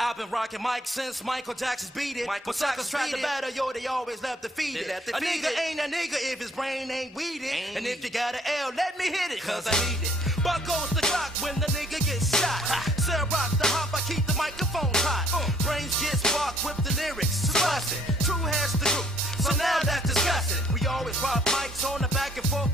I've been rocking Mike since Michael Jackson's beat it. Michael Jackson's tried to it. battle, yo, they always left defeated. They left a defeated. nigga ain't a nigga if his brain ain't weeded. Ain't and if you got an L, let me hit it, cause I need it. Buck goes the clock when the nigga gets shot. Selrahc the hop, I keep the microphone hot. Uh. Brains get sparked with the lyrics. Bustin', True Headz the group. So now that's disgusting. We always rock mics on the back and forth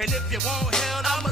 And if you want hell, I'ma